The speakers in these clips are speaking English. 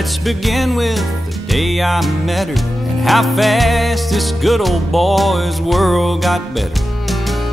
Let's begin with the day I met her and how fast this good old boy's world got better.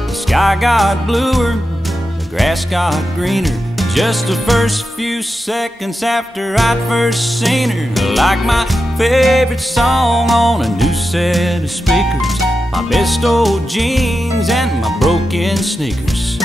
The sky got bluer, the grass got greener. Just the first few seconds after I'd first seen her, like my favorite song on a new set of speakers, my best old jeans and my broken sneakers.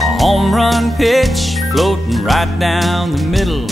A home run pitch floating right down the middle.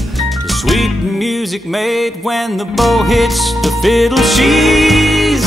Sweet music made when the bow hits the fiddle. She's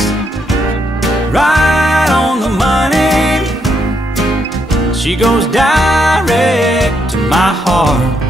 right on the money. She goes direct to my heart.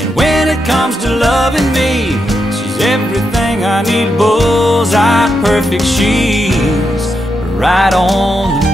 And when it comes to loving me, she's everything I need. Bullseye perfect. She's right on the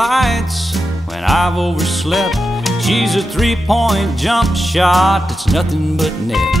lights when I've overslept. She's a three-point jump shot that's nothing but net.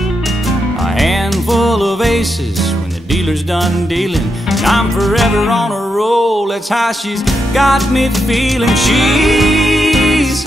A handful of aces when the dealer's done dealing. And I'm forever on a roll, that's how she's got me feeling. She's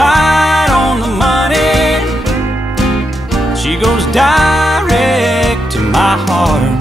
right on the money. She goes direct to my heart.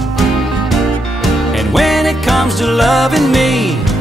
And when it comes to loving me,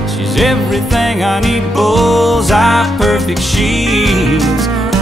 everything I need, bullseye perfect. She's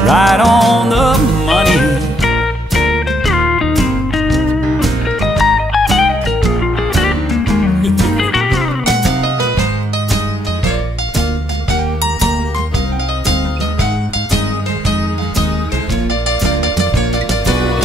right on the money.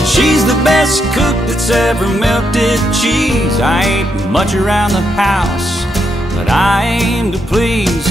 She's the best cook that's ever melted cheese. I ain't much around the house but I aim to please.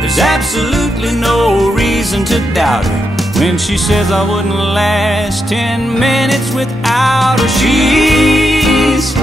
There's absolutely no reason to doubt her when she says I wouldn't last ten minutes without her. She's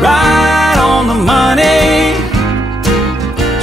right on the money.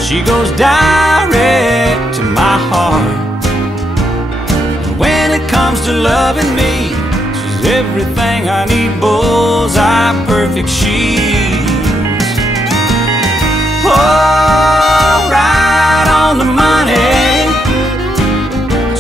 She goes direct to my heart. When it comes to loving me, she's everything I need. Bullseye perfect. She's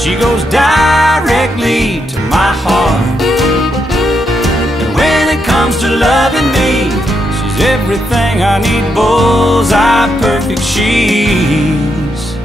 She goes directly to my heart. And when it comes to loving me, she's everything I need. Bullseye perfect. She's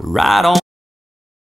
right on.